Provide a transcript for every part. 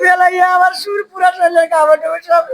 ফেলাইয়া আমার সুর পুরা শরীরে কাপড় টাপড় সব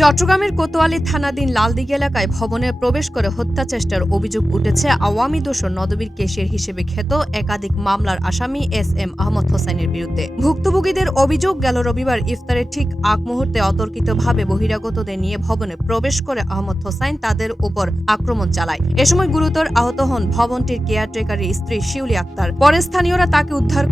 চট্টগ্রামের কোতোয়ালি থানাধীন লালদিঘি এলাকায় ভবনে প্রবেশ করে হত্যা চেষ্টার অভিযোগ উঠেছে। আওয়ামী দোষর নদবীর কেশির হিসেবে খ্যাত একাধিক মামলার আসামি এস এম আহমদ হোসেনের বিরুদ্ধে। ভুক্তভোগীদের অভিযোগ গেল রবিবার ইফতারের ঠিক আগ মুহূর্তে অতর্কিতভাবে বহিরাগতদের নিয়ে ভবনে প্রবেশ করে আহমদ হোসাইন তাদের উপর আক্রমণ চালায়। এ সময় গুরুতর আহত হন ভবনটির কেয়ারটেকারের স্ত্রী শিউলি আক্তার। পরে স্থানীয়রা তাকে উদ্ধার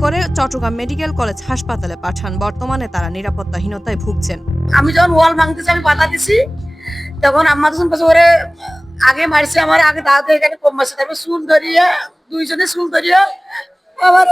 করে চট্টগ্রাম মেডিকেল কলেজ হাসপাতালে পাঠান। বর্তমানে তারা নিরাপত্তাহীনতায় ভুগছেন। আমি যখন ওয়াল ভাঙতেছি, আমি বাধা দিছি, তখন আম্মা তখন কাছে ওরে, আগে মারছে আমার, আগে দাঁড়াতে এখানে কম মারছে তারপর চুল ধরিয়ে, দুইজনে চুল ধরিয়ে আমার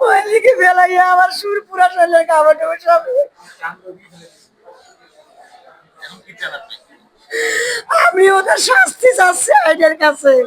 ওই ফেলাইয়া আমার সুর পুরা শরীরে কাপড় টাপড় সব। আমি ওদের শাস্তি চাচ্ছি আইনের কাছে।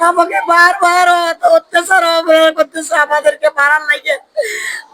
আমাকে বারবার অত- অত্যাচার অবহেলা করতেছে, আমাদেরকে মারার লাগে।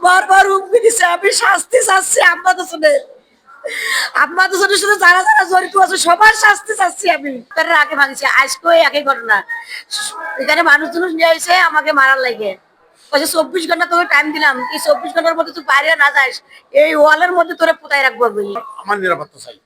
বারবার হুমকি দিছে আমি শাস্তি চাচ্ছি শুনে যারা যারা জড়িত আছে, সবার শাস্তি চাচ্ছি আমি। আগে ভাঙছি আজকে একই ঘটনা। এখানে নিয়ে এসে আমাকে মারার লাগে। চব্বিশ ঘণ্টা তোকে টাইম দিলাম, এই চব্বিশ ঘণ্টার মধ্যে তুই বাইরে না যাস, এই ওয়ালের মধ্যে তোরে পোতাই রাখব আমি। আমার নিরাপত্তা চাই,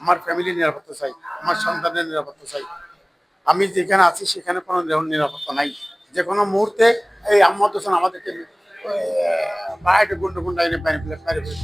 আমার ফ্যামিলির নিরাপত্তা চাই, আমার সন্তানের নিরাপত্তা চাই। আমি যেখানে আছি, সেখানে কোনো নিরাপত্তা নাই। যে কোনো মুহূর্তে এই আহমদ হোসেন আমাদেরকে বাইরে গুন্ড গুন্ডা এনে বাইরে ফেলে বাইরে ফেলে।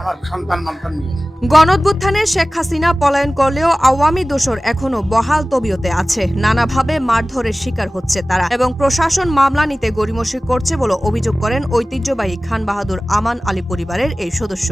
আমার সন্তান মান্তান নিয়ে। গণঅভ্যুত্থানে শেখ হাসিনা পলায়ন করলেও আওয়ামী দোসর এখনও বহাল তবিয়তে আছে। নানাভাবে মারধরের শিকার হচ্ছে তারা এবং প্রশাসন মামলা নিতে গড়িমসি করছে বলে অভিযোগ করেন ঐতিহ্যবাহী খান বাহাদুর আমান আলী পরিবারের এই সদস্য।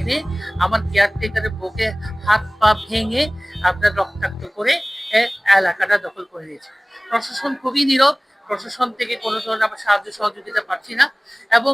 এনে আমার কেয়ারটেকারের বুকে হাত পা ভেঙে আপনার রক্তাক্ত করে এলাকাটা দখল করে দিয়েছে প্রশাসন খুবই নীরব প্রশাসন থেকে কোনো ধরনের আমরা সাহায্য সহযোগিতা পাচ্ছি না। এবং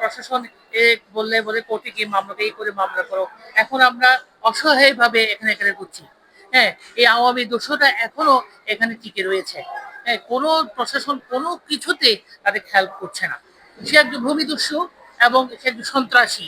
প্রশাসন এ বললে বলে কোর্টে গিয়ে মামলা এই করে মামলা করো। এখন আমরা অসহায়ভাবে এখানে এখানে ঘুরছি। হ্যাঁ এই আওয়ামী দোষটা এখনও এখানে টিকে রয়েছে। হ্যাঁ কোনো প্রশাসন কোনো কিছুতে তাদের খেয়াল করছে না। সে একজন ভূমিদস্যু এবং সে একজন সন্ত্রাসী।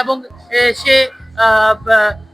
এবং সে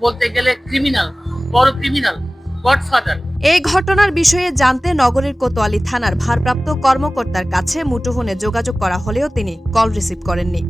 বলতে গেলে ক্রিমিনাল বড় ক্রিমিনাল গডফাদার এই ঘটনার বিষয়ে জানতে নগরীর কোতোয়ালি থানার ভারপ্রাপ্ত কর্মকর্তার কাছে মুঠোফোনে যোগাযোগ করা হলেও তিনি কল রিসিভ করেননি।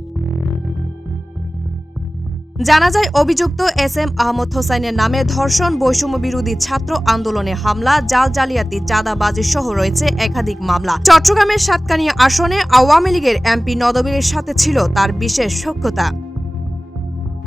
জানা যায়, অভিযুক্ত এস এম আহমদ হোসাইনের নামে ধর্ষণ বৈষম্য বিরোধী ছাত্র আন্দোলনে হামলা, জাল জালিয়াতি, চাঁদাবাজি সহ রয়েছে একাধিক মামলা। চট্টগ্রামের সাতকানিয়া আসনে আওয়ামী লীগের এমপি নদবীরের সাথে ছিল তার বিশেষ সক্ষতা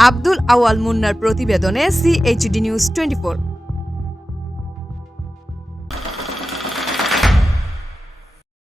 আব্দুল আওয়াল মুন্নার প্রতিবেদনে সিএইচডি নিউজ টোয়েন্টি